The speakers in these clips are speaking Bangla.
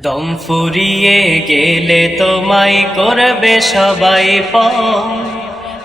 দম ফুরিয়ে গেলে তোমায় করবে সবাই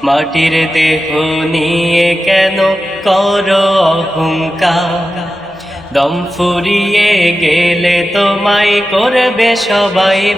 মাটির দেহ নিয়ে কেন করো অহংকার? দম ফুরিয়ে গেলে তোমায় করবে সবাই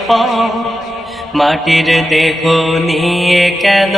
মাটির দেহ নিয়ে কেন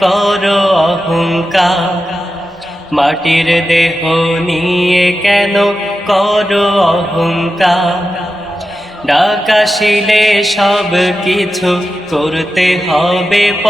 করো অহংকার? মাটির দেহ নিয়ে কেন করো অহংকার? ডাকাশিলে সব কিছু করতে হবে প।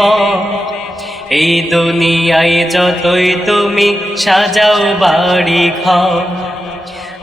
এই দুনিয়ায় যতই তুমি সাজাও বাড়ি ঘর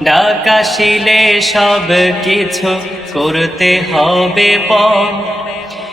ডাকাশিলে সব কিছু করতে হবে প।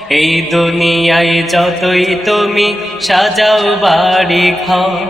এই দুনিয়ায় যতই তুমি সাজাও বাড়ি ঘর,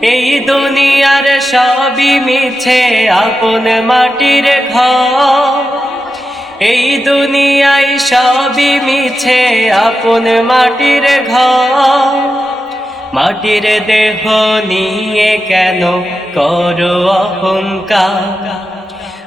এই দুনিয়ার সবই মিছে আপন মাটির ঘর। এই দুনিয়ায় সবই মিছে, আপন মাটির ঘর। মাটির দেহ নিয়ে কেন করো অহংকার?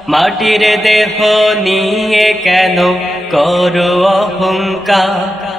মাটির দেহ নিয়ে কেন করো অহংকার?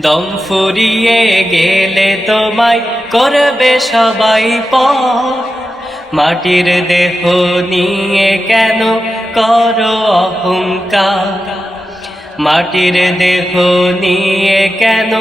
দম ফুরিয়ে গেলে তোমায় করবে সবাই প মাটির দেহ নিয়ে কেন করো অহংকার। মাটির দেহ নিয়ে কেন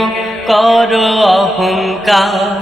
করো অহংকার?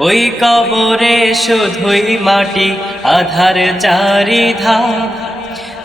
ওই কবরে শুধুই মাটি, আধার চারিধার।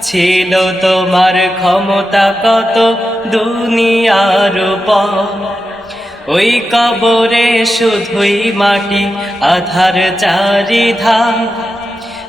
ছিল তোমার ক্ষমতা কত দুনিয়ার ওই কবরে শুধুই মাটি, আধার চারিধার।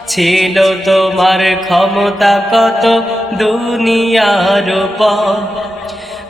ছিল তোমার ক্ষমতা কত দুনিয়ার উপর?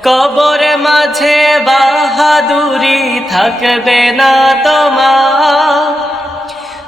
কবর মাঝে বাহাদুরি থাকবে না তোমার।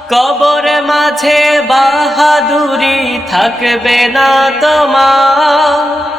কবর মাঝে বাহাদুরি থাকবে না তোমার।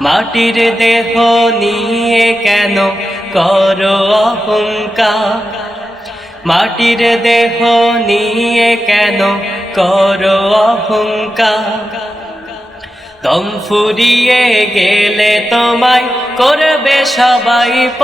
মাটির দেহ নিয়ে কেন করো অহংকার? মাটির দেহ নিয়ে কেন করো অহংকার? দম ফুরিয়ে গেলে তোমায় করবে সবাই প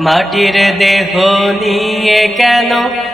মাটির দেহ নিয়ে কেন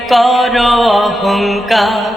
করো অহংকার?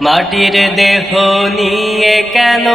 মাটির দেহ নিয়ে কেন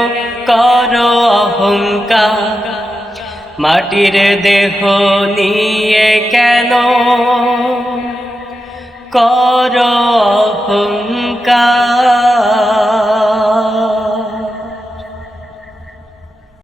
করো অহংকার? মাটির দেহ নিয়ে কেন করো